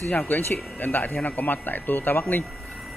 Xin chào quý anh chị, hiện tại thì em đang có mặt tại Toyota Bắc Ninh.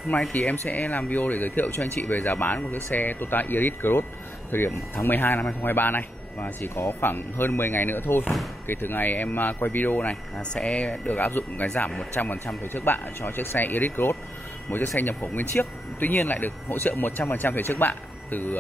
Hôm nay thì em sẽ làm video để giới thiệu cho anh chị về giá bán của chiếc xe Toyota Yaris Cross Thời điểm tháng 12 năm 2023 này. Và chỉ có khoảng hơn 10 ngày nữa thôi Kể từ ngày em à, quay video này à, sẽ được áp dụng cái giảm 100% thuế trước bạ cho chiếc xe Yaris Cross Một chiếc xe nhập khẩu nguyên chiếc. Tuy nhiên lại được hỗ trợ 100% thuế trước bạ à, từ,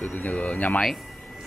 từ, từ nhà máy.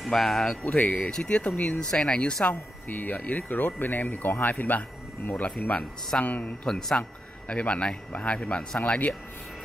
Và cụ thể chi tiết thông tin xe này như sau. Thì Yaris Cross bên em thì có hai phiên bản một là phiên bản xăng thuần xăng là phiên bản này và hai phiên bản xăng lái điện.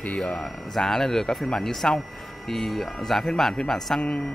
Thì uh, giá là được các phiên bản như sau. Thì ờ, giá phiên bản phiên bản xăng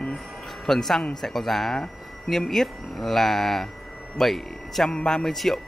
thuần xăng sẽ có giá niêm yết là 730 triệu.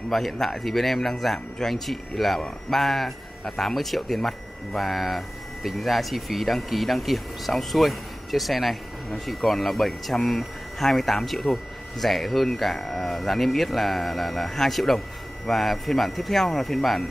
Và hiện tại thì bên em đang giảm cho anh chị là 3 là 80 triệu tiền mặt. Và tính ra chi phí đăng ký đăng kiểm xong xuôi. Chiếc xe này nó chỉ còn là 728 triệu thôi rẻ hơn cả à, giá niêm yết là là là 2 triệu đồng. Và phiên bản tiếp theo là phiên bản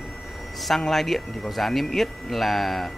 xăng lai điện thì có giá niêm yết là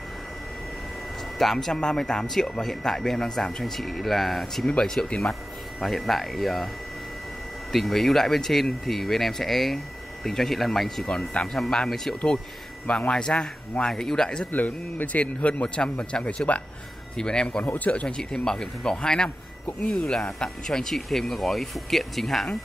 838 triệu và hiện tại bên em đang giảm cho anh chị là 97 triệu tiền mặt. Và hiện tại ờ, tính với ưu đãi bên trên thì bên em sẽ tính cho anh chị lăn bánh chỉ còn 830 triệu thôi. Và ngoài ra, ngoài cái ưu đãi rất lớn bên trên hơn 100% về trước bạn thì bên em còn hỗ trợ cho anh chị thêm bảo hiểm thân vỏ 2 năm cũng như là tặng cho anh chị thêm cái gói phụ kiện chính hãng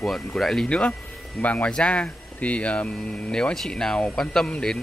của của đại lý nữa và ngoài ra thì um, nếu anh chị nào quan tâm đến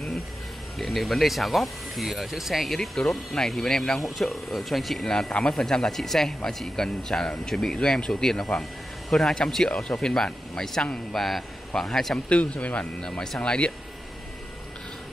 đến, đến vấn đề trả góp thì uh, chiếc xe Iris Cross này thì bên em đang hỗ trợ ờ, cho anh chị là 80% giá trị xe và anh chị cần trả chuẩn bị giúp em số tiền là khoảng hơn 200 triệu cho phiên bản máy xăng và khoảng 240 cho phiên bản ờ, máy xăng lai điện.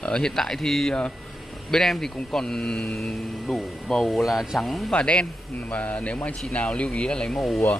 Uh, hiện tại thì uh, bên em thì cũng còn đủ màu là trắng và đen. Và nếu mà anh chị nào lưu ý là lấy màu ờ,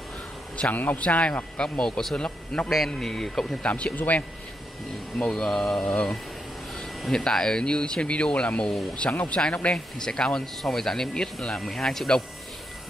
trắng ngọc trai hoặc các màu có sơn lóc nóc đen thì cộng thêm 8 triệu giúp em. Màu uh, hiện tại như trên video là màu trắng ngọc trai nóc đen thì sẽ cao hơn so với giá niêm yết là 12 triệu đồng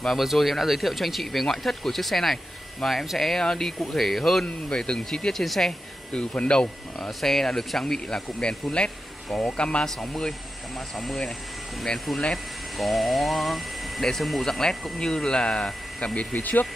và vừa rồi em đã giới thiệu cho anh chị về ngoại thất của chiếc xe này. Và em sẽ ờ, đi cụ thể hơn về từng chi tiết trên xe. Từ phần đầu ờ, xe đã được trang bị là cụm đèn full led, có camera 60 camera 60 này, cụm đèn full led, có đèn sương mù dạng led cũng như là cảm biến phía trước.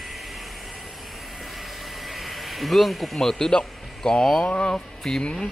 Gương cụp mở tự động, có phím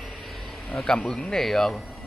ờ, cảm ứng để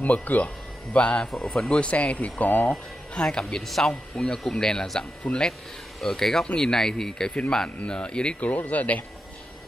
mở cửa. Và ở phần đuôi xe thì có hai cảm biến sau cũng như cụm đèn là dạng full led. Ở cái góc nhìn này thì cái phiên bản ờ, Iris Cross rất là đẹp.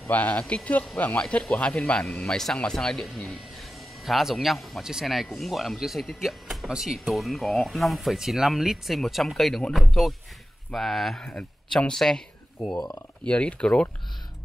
Và kích thước và ngoại thất của hai phiên bản máy xăng và xăng lai điện thì khá giống nhau. Và chiếc xe này cũng gọi là một chiếc xe tiết kiệm. Nó chỉ tốn có 5,95 lít trên 100 cây đường hỗn hợp thôi. Và ờ, trong xe của Yaris Cross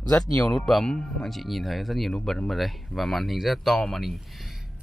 rất nhiều nút bấm. Anh chị nhìn thấy rất nhiều nút bấm ở đây. Và màn hình rất to màn hình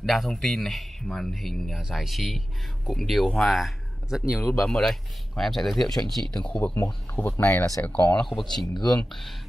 đa thông tin này màn hình ờ, giải trí cũng điều hòa rất nhiều nút bấm ở đây. Và em sẽ giới thiệu cho anh chị từng khu vực một. Khu vực này là sẽ có là khu vực chỉnh gương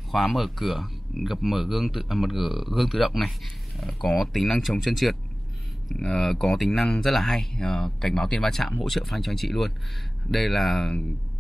khóa mở cửa gập mở gương tự à, một cửa gương tự động này. Ờ, có tính năng chống chân trượt. Ờ, có tính năng rất là hay. Ờ, cảnh báo tiền va chạm hỗ trợ phanh cho anh chị luôn. Đây là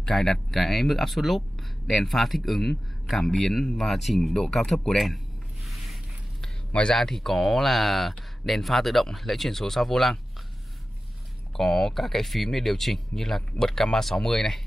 cài đặt cái mức áp suất lốp đèn pha thích ứng cảm biến và chỉnh độ cao thấp của đèn. Ngoài ra thì có là đèn pha tự động lẫy chuyển số sau vô lăng có các cái phím để điều chỉnh như là bật camera 60 này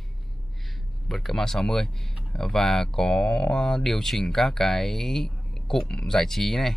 bật camera 60 và có điều chỉnh các cái cụm giải trí này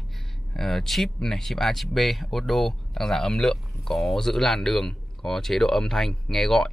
uh, chip này chip A chip B auto tăng giảm âm lượng có giữ làn đường có chế độ âm thanh nghe gọi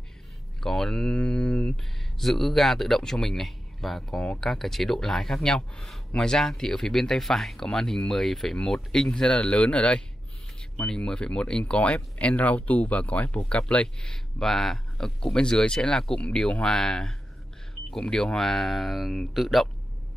có giữ ga tự động cho mình này và có các cái chế độ lái khác nhau. Ngoài ra thì ở phía bên tay phải có màn hình 10,1 inch rất là lớn ở đây màn hình 10,1 inch có Android Auto và có Apple CarPlay và ở cụm bên dưới sẽ là cụm điều hòa cụm điều hòa tự động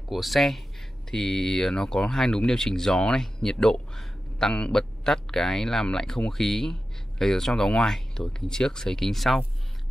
của xe. Thì nó có hai núm điều chỉnh gió này nhiệt độ tăng bật tắt cái làm lạnh không khí lấy trong gió ngoài thổi kính trước sấy kính sau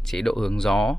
chế độ hướng gió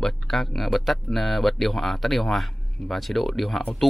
bật các ờ, bật tắt ờ, bật điều hòa tắt điều hòa và chế độ điều hòa auto.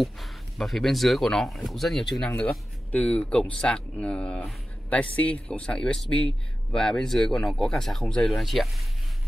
Và phía bên dưới của nó cũng rất nhiều chức năng nữa từ cổng sạc uh, Type-C cổng sạc USB và bên dưới của nó có cả sạc không dây luôn anh chị ạ.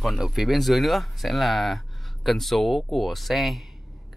Còn ở phía bên dưới nữa sẽ là cần số của xe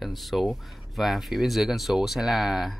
cần số và phía bên dưới cần số sẽ là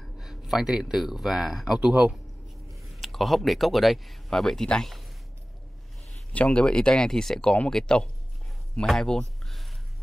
phanh tay điện tử và auto hold có hốc để cốc ở đây và bệ tí tay. Trong cái bệ tí tay này thì sẽ có một cái tàu 12V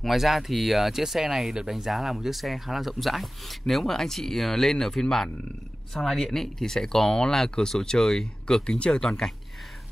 Ngoài ra thì uh, chiếc xe này được đánh giá là một chiếc xe khá là rộng rãi. Nếu mà anh chị uh, lên ở phiên bản sang lai điện ấy thì sẽ có là cửa sổ trời, cửa kính trời toàn cảnh.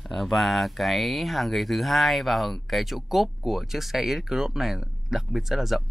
Ờ, và cái hàng ghế thứ hai và cái chỗ cốp của chiếc xe Iris Cross này đặc biệt rất là rộng.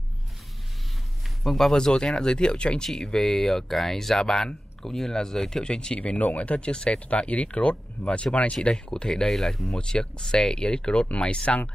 Vâng và vừa rồi thì em đã giới thiệu cho anh chị về ờ, cái giá bán cũng như là giới thiệu cho anh chị về nội ngoại thất chiếc xe Toyota Iris Cross và trước mắt anh chị đây cụ thể đây là một chiếc xe Iris Cross máy xăng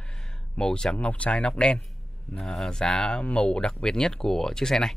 màu trắng ngọc trai nóc đen à, giá màu đặc biệt nhất của chiếc xe này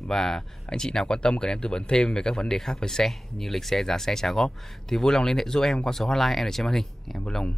và anh chị nào quan tâm cần em tư vấn thêm về các vấn đề khác về xe, như lịch xe, giá xe, trả góp, thì vui lòng liên hệ giúp em qua số hotline em ở trên màn hình. Em vui lòng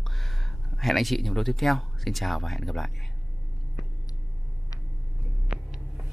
hẹn anh chị những video tiếp theo. Xin chào và hẹn gặp lại.